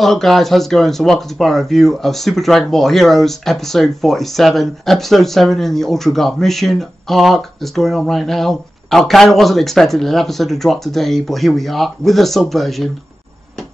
Hello guys, how's it going? So welcome to my review of Super Dragon Ball Heroes episode 47. Episode 7 in the Ultra God mission arc that's going on right now. I kind of wasn't expecting an episode to drop today, but here we are with a subversion.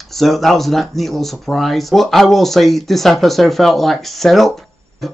So that was a neat little surprise. Well, I will say this episode felt like setup.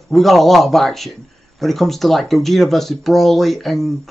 We got a lot of action when it comes to like Gogeta versus Broly and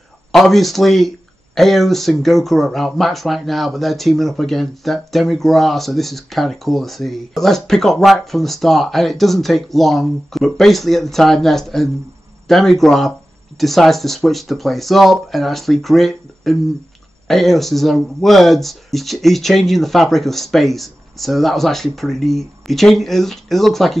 obviously Eos and Goku are outmatched right now, but they're teaming up against De- Demigra, so this is kind of cool to see. But let's pick up right from the start, and it doesn't take long. But basically, at the time, Nest and Demigra decides to switch the place up and actually create, in Eos' own words, he's, ch- he's changing the fabric of space. So that was actually pretty neat. He changed. It, it looks like he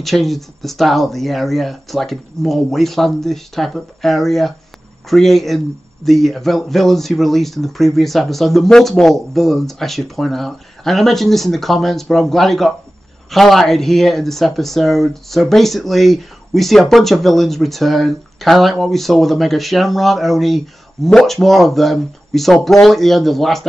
changed the style of the area to like a more wastelandish type of area, creating the villains he released in the previous episode, the multiple villains, I should point out. And I mentioned this in the comments, but I'm glad it got highlighted here in this episode. So basically, we see a bunch of villains return, kind of like what we saw with Omega Shenron, only much more of them. We saw Broly at the end of the last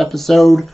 episode.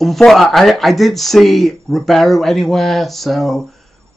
Unfortunately, I, I did see Ribeiro anywhere, so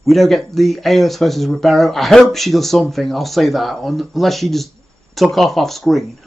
we don't get the Eos versus Ribeiro. I hope she does something, I'll say that, unless she just took off off screen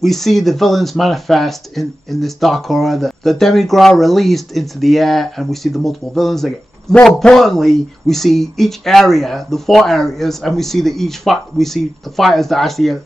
we see the villains manifest in, in this dark aura that the Demigra released into the air, and we see the multiple villains again. More importantly, we see each area, the four areas, and we see that each fight, we see the fighters that actually are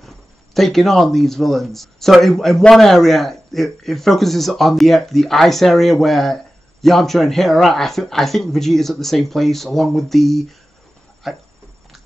taking on these villains. So in, in one area, it, it focuses on the the ice area where Yamcha and Hit are at. I, th- I think Vegeta's at the same place, along with the, I,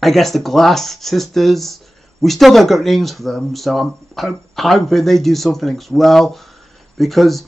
I guess the Glass Sisters we still don't got names for them, so I'm hoping they do something as well, because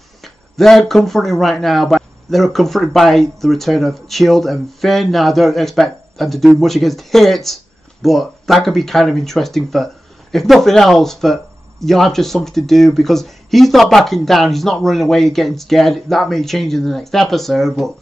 they're comforting right now. But they're comforted by the return of Chilled and Finn. Now I don't expect them to do much against Hit, but that could be kind of interesting for, if nothing else, for Yamcha just something to do because he's not backing down. He's not running away, getting scared. That may change in the next episode, but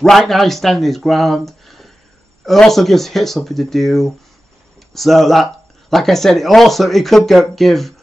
right now he's standing his ground. It also gives Hit something to do. So that like I said, also it could go, give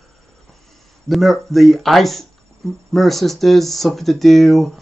the the ice mirror sisters something to do.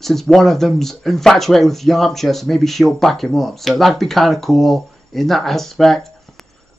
Since one of them's infatuated with Yamcha, so maybe she'll back him up. So that'd be kind of cool in that aspect.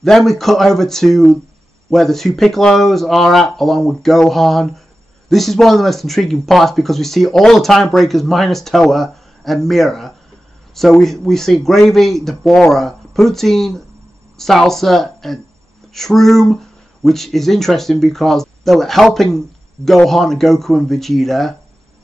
Then we cut over to where the two Piccolos are at, along with Gohan. This is one of the most intriguing parts because we see all the time breakers minus Towa and Mira. So we, we see Gravy, Dabura, Putine, Salsa, and Shroom, which is interesting because they were helping Gohan, and Goku, and Vegeta,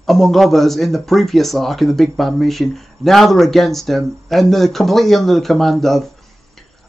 among others, in the previous arc in the Big Bang mission. Now they're against him, and they're completely under the command of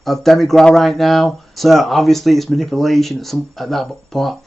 of Demigra right now. So obviously it's manipulation at some at that part.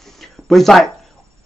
But it's like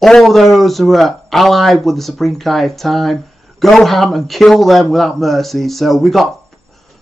all those who are allied with the Supreme Kai of Time go ham and kill them without mercy. So we got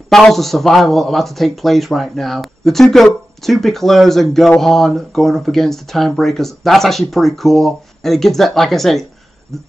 battles of survival about to take place right now. The two go two Piccolos and Gohan going up against the Time Breakers. That's actually pretty cool, and it gives that, like I say,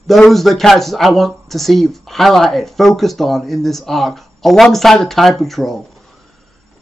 those are the characters I want to see highlighted, focused on in this arc, alongside the Time Patrol,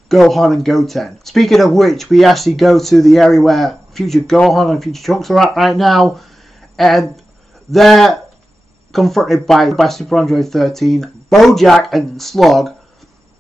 Gohan and Goten. Speaking of which, we actually go to the area where future Gohan and future Trunks are at right now, and they're confronted by by Super Android 13, Bojack and Slug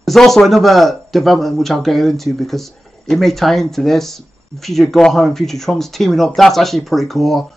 there's also another development which I'll get into because it may tie into this. Future Gohan and Future Trunks teaming up. That's actually pretty cool.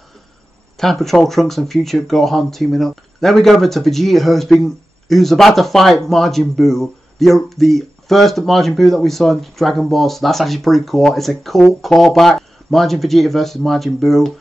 Time Patrol Trunks and Future Gohan teaming up. Then we go over to Vegeta who's been who's about to fight Majin Buu. The the first Majin Buu that we saw in Dragon Ball. So that's actually pretty cool. It's a cool callback. Majin Vegeta versus Majin Buu.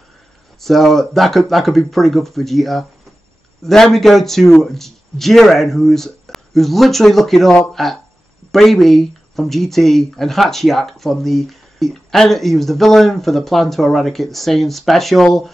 So that could that could be pretty good for Vegeta. Then we go to Jiren, who's who's literally looking up at Baby from GT and Hatchiyack from the. And he was the villain for the plan to eradicate the Saiyan special.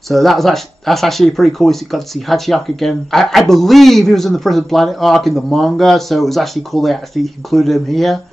So that was actually that's actually pretty cool. We got to see Hatchiyack again. I, I, believe he was in the Prison Planet arc in the manga, so it was actually cool they actually included him here.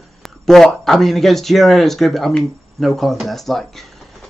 But I mean, against Jiren, it's going to be. I mean, no contest. Like,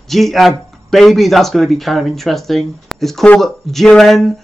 G, uh, Baby, that's going to be kind of interesting. It's cool that Jiren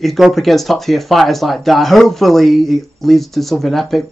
he's going up against top tier fighters like that. Hopefully, it leads to something epic.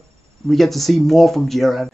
We get to see more from Jiren.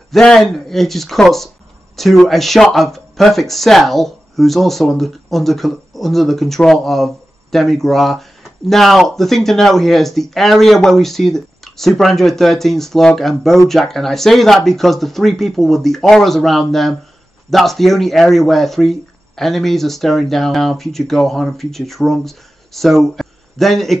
Then it just cuts to a shot of Perfect Cell, who's also under under under the control of Demigra, Now, the thing to note here is the area where we see the Super Android 13, Slug, and Bojack, and I say that because the three people with the auras around them, that's the only area where three enemies are staring down Future Gohan and Future Trunks. So then it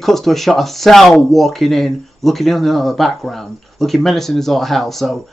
cuts to a shot of Cell walking in, looking in the background, looking menacing as all hell. So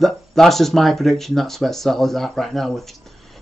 that, that's just my prediction. That's where Cell is at right now.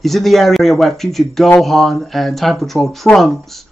He's in the area where Future Gohan and Time Patrol Trunks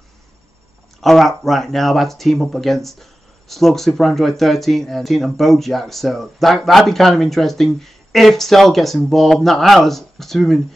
are at right now, about to team up against Slug, Super Android 13, and Teen and Bojack. So that that'd be kind of interesting if Cell gets involved. Now I was assuming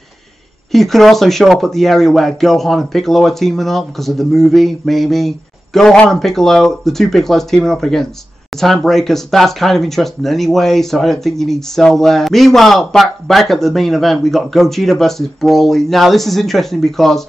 he could also show up at the area where Gohan and Piccolo are teaming up because of the movie, maybe. Gohan and Piccolo, the two Piccolos teaming up against the Time Breakers. That's kind of interesting anyway, so I don't think you need Cell there. Meanwhile, back back at the main event, we got Gogeta versus Broly. Now this is interesting because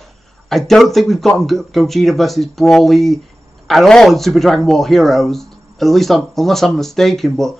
I don't think we've gotten Gogeta versus Broly at all in Super Dragon Ball Heroes. At least, I'm, unless I'm mistaken, but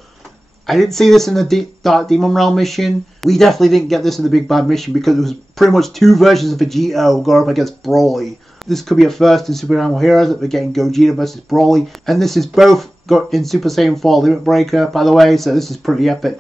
I didn't see this in the Dark Demon Realm mission. We definitely didn't get this in the Big Bang mission because it was pretty much two versions of Vegito going up against Broly. This could be a first in Super Dragon Heroes that we're getting Gogeta versus Broly, and this is both got in Super Saiyan 4 Limit Breaker, by the way, so this is pretty epic.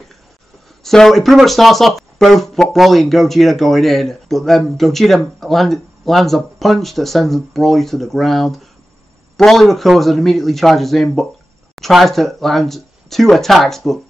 So it pretty much starts off both Broly and Gogeta going in, but then Gogeta land, lands a punch that sends Broly to the ground. Broly recovers and immediately charges in, but tries to land two attacks, but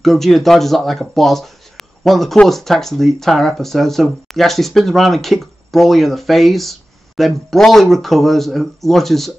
Gogeta dodges like a boss. One of the coolest attacks of the entire episode. So he actually spins around and kicks Broly in the face. Then Broly recovers and launches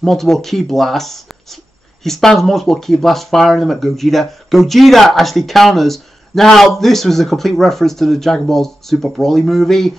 multiple ki blasts. He spams multiple ki blasts, firing them at Gogeta. Gogeta actually counters. Now, this was a complete reference to the Dragon Ball Super Broly movie.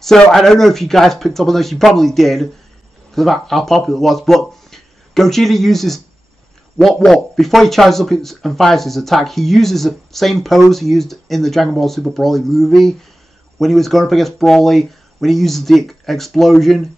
So I don't know if you guys picked up on this. You probably did, because of how popular it was. But Gogeta uses what what before he charges up and fires his attack, he uses the same pose he used in the Dragon Ball Super Broly movie when he was going up against Broly. When he uses the explosion,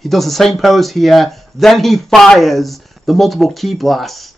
he does the same pose here. Then he fires the multiple ki blasts.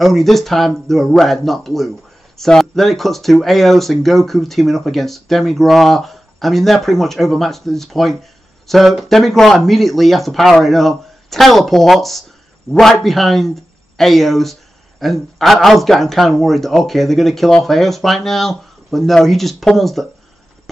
Only this time they were red, not blue. So then it cuts to Eos and Goku teaming up against Demigra. I mean, they're pretty much overmatched at this point. So Demigra immediately, after powering up, teleports right behind Eos, and I, I was getting kind of worried that okay, they're going to kill off Eos right now, but no, he just pummels the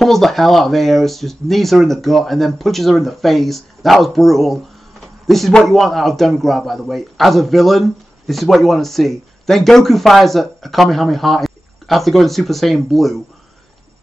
pummels the hell out of Eos, just knees her in the gut, and then punches her in the face. That was brutal. This is what you want out of Demigra, by the way. As a villain, this is what you want to see. Then Goku fires a, a Kamehameha after going Super Saiyan Blue.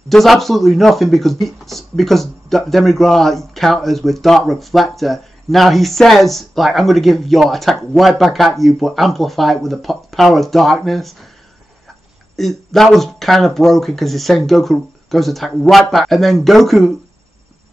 Does absolutely nothing because because Demigra counters with Dark Reflector now he says, like, I'm going to give your attack right back at you, but amplify it with the power of darkness. It, that was kind of broken because he's saying Goku goes attack right back, and then Goku,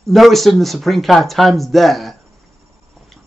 noticing the Supreme Kai times there,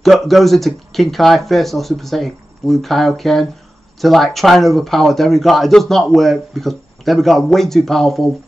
go, goes into King Kai Fist or Super Saiyan Blue Kaioken to like try and overpower Demigra. It does not work because Demigra way too powerful.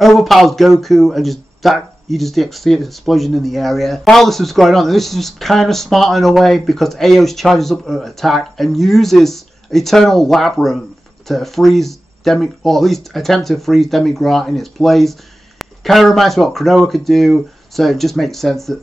Overpowers Goku and just that you just see an explosion in the area. While this is going on, this is just kind of smart in a way because Eos charges up an attack and uses Eternal Labyrinth to freeze Demi, or at least attempt to freeze Demigra in its place. Kind of reminds me what Chronoa could do, so it just makes sense that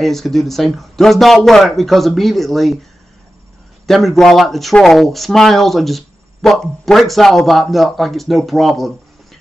Eos could do the same. Does not work because immediately Demigra, like the troll, smiles and just but breaks out of that no, like it's no problem.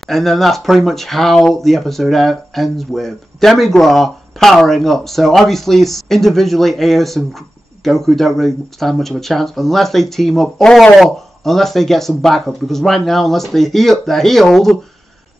And then that's pretty much how the episode ends with Demigra powering up. So obviously, individually, Eos and Goku don't really stand much of a chance unless they team up or unless they get some backup. Because right now, unless they heal, they're healed,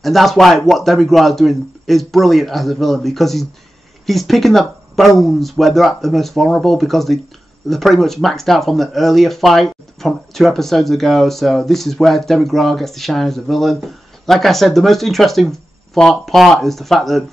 and that's why what Demigra is doing is brilliant as a villain because he's he's picking up bones where they're at the most vulnerable because they they're pretty much maxed out from the earlier fight from two episodes ago. So this is where Demigra gets to shine as a villain like I said, the most interesting part is the fact that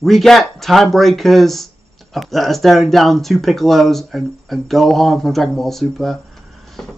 we get time breakers that uh, are staring down two Piccolos and, and Gohan from Dragon Ball Super.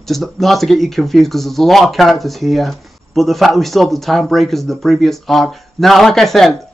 Just not to get you confused because there's a lot of characters here. But the fact we still have the time breakers in the previous arc. Now, like I said,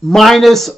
minus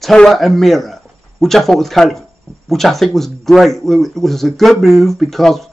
Towa and Mira, which I thought was kind of, which I think was great. It was a good move because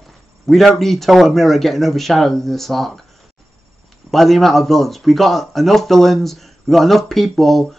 we don't need Towa and Mira getting overshadowed in this arc by the amount of villains. We got enough villains, we got enough people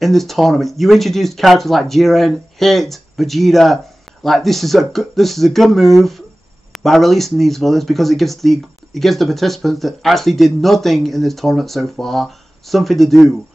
in this tournament. You introduced characters like Jiren, Hit, Vegeta. Like this is a good, this is a good move by releasing these villains because it gives the it gives the participants that actually did nothing in this tournament so far something to do.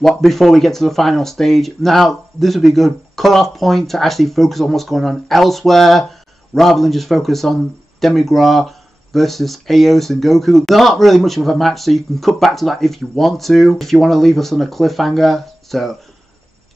What before we get to the final stage? Now this would be a good cut-off point to actually focus on what's going on elsewhere, rather than just focus on Demigra versus Eos and Goku. They're not really much of a match, so you can cut back to that if you want to. If you want to leave us on a cliffhanger, so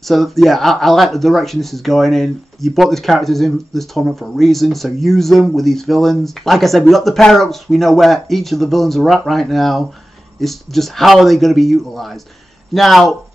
so yeah, I, I, like the direction this is going in. You brought these characters in this tournament for a reason, so use them with these villains. Like I said, we got the pair ups. We know where each of the villains are at right now. It's just how are they going to be utilized. Now,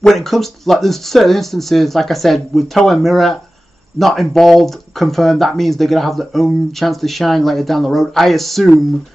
when it comes to like there's certain instances, like I said, with Towa and Mira not involved, confirmed, that means they're going to have their own chance to shine later down the road. I assume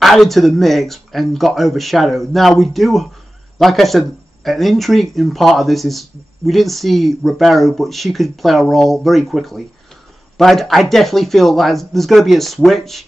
added to the mix and got overshadowed. Now we do, like I said, an intriguing part of this is we didn't see Ribeiro, but she could play a role very quickly. But I, I definitely feel like there's going to be a switch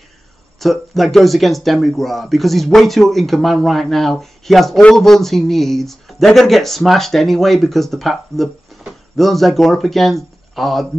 to, that goes against Demigra because he's way too in command right now. He has all the villains he needs. They're going to get smashed anyway because the the villains they're going up against are,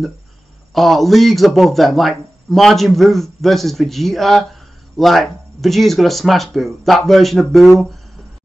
are leagues above them. Like Buu versus Vegeta. Like Vegeta's going to smash Buu. That version of Buu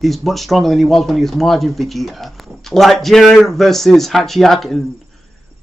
He's much stronger than he was when he was Majin Vegeta. Like Jiren versus Hatchiyack and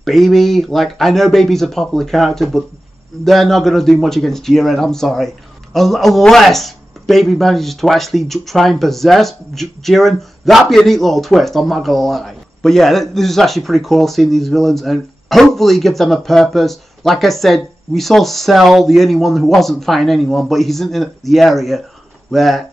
Baby. Like I know Baby's a popular character, but they're not gonna do much against Jiren. I'm sorry, unless Baby manages to actually try and possess Jiren. That'd be a neat little twist. I'm not gonna lie. But yeah, this is actually pretty cool seeing these villains and hopefully give them a purpose. Like I said, we saw Cell, the only one who wasn't fighting anyone, but he's in the area where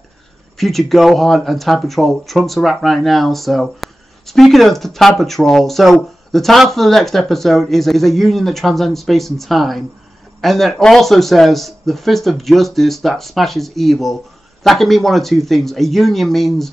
Future Gohan and Time Patrol Trunks are at right now. So, speaking of the Time Patrol, so the title for the next episode is a, is a union that transcends space and time, and that also says the fist of justice that smashes evil. That can mean one of two things. A union means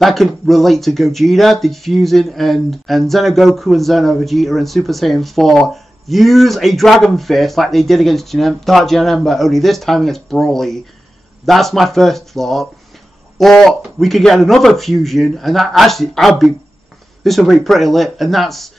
that could relate to Gogeta, Diffusing, and and Xenogoku and Xeno Vegeta and Super Saiyan 4 use a Dragon Fist like they did against Dark Janemba, only this time against Broly that's my first thought. Or we could get another fusion, and that actually, I'd be, this would be pretty lit, and that's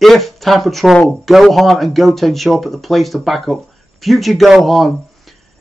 if Time Patrol, Gohan, and Goten show up at the place to back up future Gohan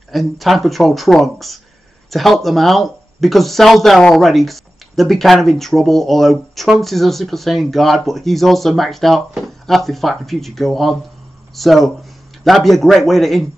and Time Patrol Trunks to help them out, because Cell's there already, they'd be kind of in trouble, although Trunks is a Super Saiyan God, but he's also maxed out after fighting future Gohan. So, that'd be a great way to in,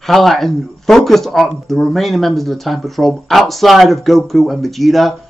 highlight and focus on the remaining members of the Time Patrol outside of Goku and Vegeta.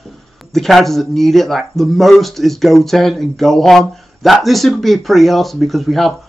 The characters that need it, like the most, is Goten and Gohan. That this would be pretty awesome because we have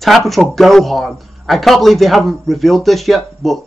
Time Patrol Gohan. I can't believe they haven't revealed this yet, but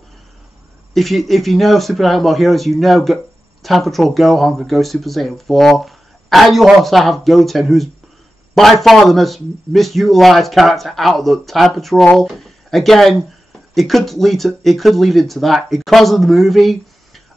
if you if you know Super Dragon Ball Heroes, you know Go, Time Patrol Gohan could go Super Saiyan 4, and you also have Goten, who's by far the most misutilized character out of the Time Patrol. Again, it could lead to it could lead into that because of the movie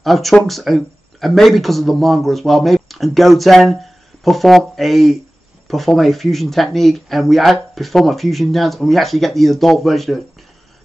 of Trunks and, and maybe because of the manga as well. Maybe and Goten perform a perform a fusion technique and we perform a fusion dance and we actually get the adult version of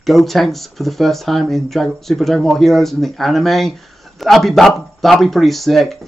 Gotenks for the first time in Dragon, Super Dragon Ball Heroes in the anime. That'd be that that'd be pretty sick.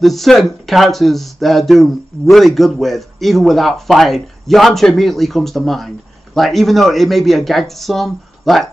There's certain characters they're doing really good with, even without fighting. Yamcha immediately comes to mind. Like even though it may be a gag to some, like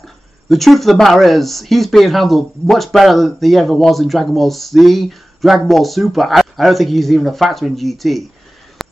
the truth of the matter is, he's being handled much better than he ever was in Dragon Ball Z, Dragon Ball Super. I, don't think he's even a factor in GT.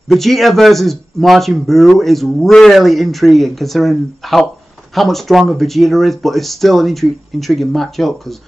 Vegeta versus Majin Buu is really intriguing, considering how how much stronger Vegeta is, but it's still an intri- intriguing matchup because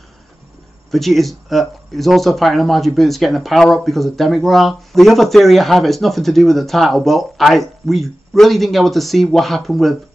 Vegeta is, uh, is also fighting a Majin Buu that's getting a power up because of Demigra. The other theory I have, it's nothing to do with the title, but I we really didn't get able to see what happened with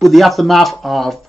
with the aftermath of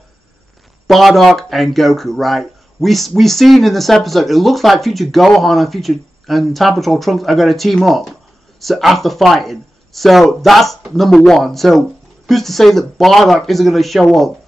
Bardock and Goku, right? We we seen in this episode, it looks like future Gohan and future and Time Patrol Trunks are going to team up. So after fighting, so that's number one. So who's to say that Bardock isn't going to show up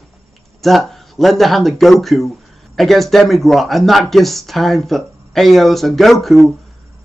to lend a hand to Goku against Demigra, and that gives time for Eos and Goku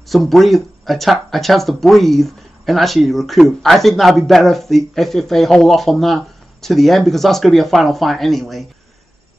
some breathe a, a chance to breathe and actually recoup. I think that'd be better if, the, if if they hold off on that to the end because that's going to be a final fight anyway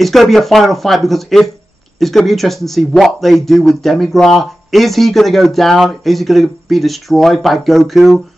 it's going to be a final fight because if it's going to be interesting to see what they do with Demigra. Is he going to go down? Is he going to be destroyed by Goku?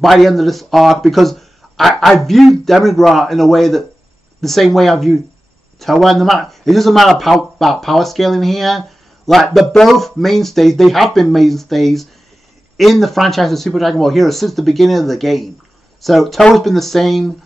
by the end of this arc because I, I view Demigra in a way that the same way I view Towa. No matter it doesn't matter pow, about power scaling here. Like they're both mainstays. They have been mainstays in the franchise of Super Dragon Ball Heroes since the beginning of the game. So Towa's been the same.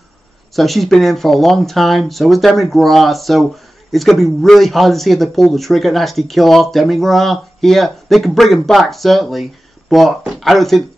So she's been in for a long time. So is Demi Demigra. So it's going to be really hard to see if they pull the trigger and actually kill off Demi Demigra here. They can bring him back certainly, but I don't think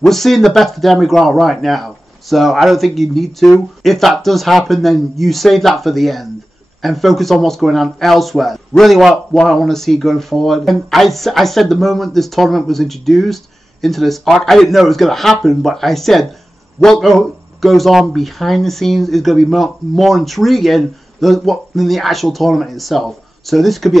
we're seeing the best of Demi Demigra right now. So I don't think you need to. If that does happen, then you save that for the end and focus on what's going on elsewhere. Really, what what I want to see going forward. And I, I said the moment this tournament was introduced into this arc, I didn't know it was going to happen, but I said what oh, go, goes on behind the scenes is going to be more, more intriguing than, what, than the actual tournament itself. So this could be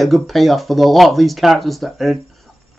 a good payoff for the, a lot of these characters that are,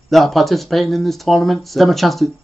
that are participating in this tournament. So them a chance to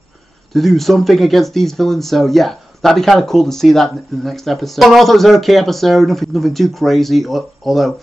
to do something against these villains. So yeah, that'd be kind of cool to see that in the next episode. I thought it was an okay episode, nothing, nothing too crazy. Although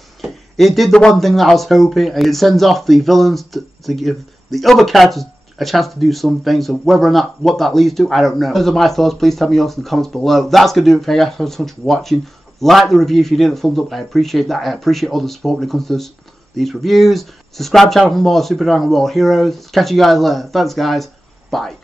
it did the one thing that I was hoping. It sends off the villains to, to give the other characters a chance to do something. So whether or not what that leads to, I don't know. Those are my thoughts. Please tell me yours in the comments below. That's gonna do it for you guys. Thanks so much for watching. Like the review if you did a thumbs up. I appreciate that. I appreciate all the support when it comes to this, these reviews. Subscribe channel for more Super Dragon Ball Heroes. Catch you guys later. Thanks guys. Bye.